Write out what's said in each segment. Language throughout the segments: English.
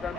Burn,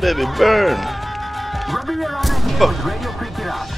baby, burn. Oh. Radio freaking out.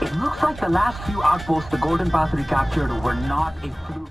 It looks like the last few outposts the Golden Path recaptured were not a fluke.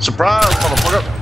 Surprise, motherfucker.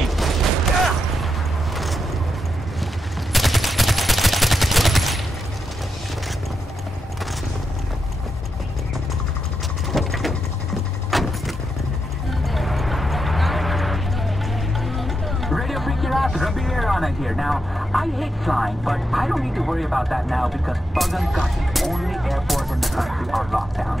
Here. Now, I hate flying, but I don't need to worry about that now because the only airport in the country on lockdown.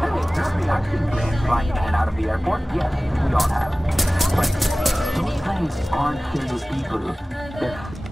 Hey, Rabi, I've seen planes flying in and out of the airport. Yes, we all have. But those planes aren't with people. They're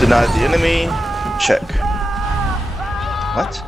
Denied the enemy. Check. What?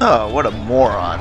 Oh, what a moron.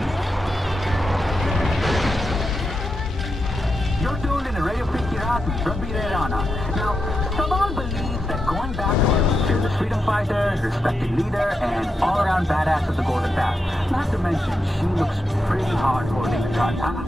You're tuned in to Radio Pikirati, Rabi Rana. Now, Sabal believes that going backwards is a freedom fighter, respected leader, and all-around badass of the Golden Path. Not to mention, she looks pretty hard holding the gun. Ah,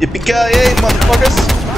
Yippee-ki-yay, motherfuckers!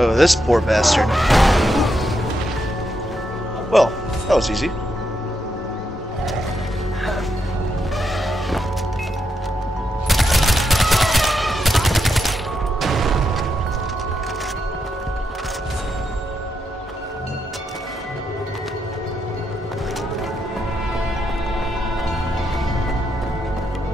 Oh, this poor bastard. Well, that was easy.